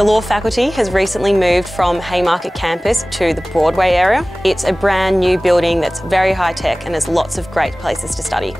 The law faculty has recently moved from Haymarket campus to the Broadway area. It's a brand new building that's very high tech and has lots of great places to study.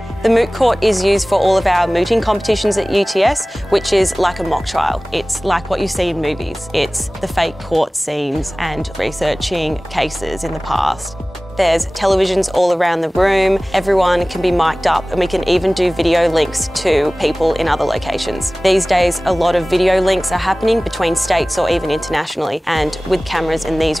The moot court is used for all of our mooting competitions at UTS, which is like a mock trial. It's like what you see in movies. It's the fake court scenes and researching cases in the past. There's televisions all around the room, everyone can be mic'd up and we can even do video links to people in other locations. These days a lot of video links are happening between states or even internationally and with cameras in these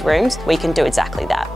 rooms we can do exactly that.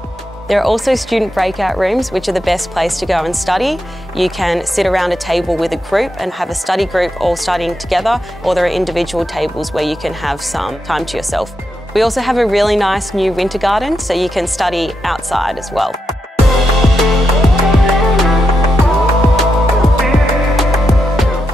There are also student breakout rooms, which are the best place to go and study. You can sit around a table with a group and have a study group all studying together, or there are individual tables where you can have some time to yourself. We also have a really nice new winter garden, so you can study outside as well.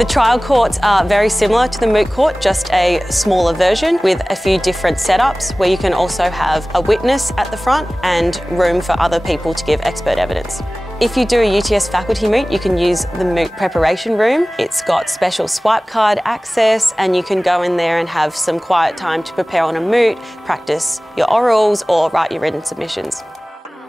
The trial courts are very similar to the moot court, just a smaller version with a few different setups where you can also have a witness at the front and room for other people to give expert evidence. If you do a UTS faculty moot, you can use the moot preparation room. It's got special swipe card access and you can go in there and have some quiet time to prepare on a moot, practice your orals or write your written submissions.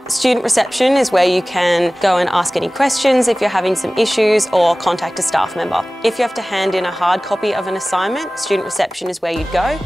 Student reception is where you can go and ask any questions if you're having some issues or contact a staff member. If you have to hand in a hard copy of an assignment, student reception is where you'd go.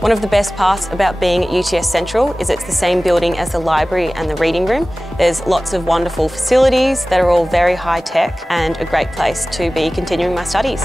One of the best parts about being at UTS Central is it's the same building as the library and the reading room. There's lots of wonderful facilities that are all very high tech and a great place to be continuing my studies.